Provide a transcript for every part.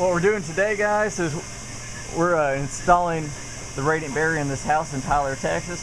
What we're doing today, guys, is we're uh, installing the radiant barrier in this house in Tyler, Texas.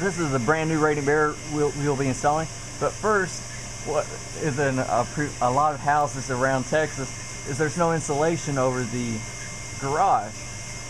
This is a brand new radiant barrier we'll, we'll be installing. But first, what is in a, a lot of houses around Texas is there's no insulation over the garage.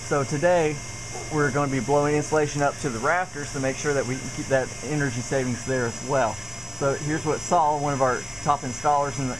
So today, we're going to be blowing insulation up to the rafters to make sure that we can keep that energy savings there as well. So here's what Saul, one of our top installers in the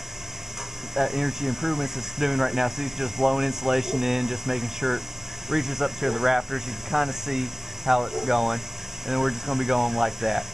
uh, energy improvements is doing right now. So he's just blowing insulation in, just making sure it reaches up to the rafters. You can kind of see how it's going. And then we're just going to be going like that.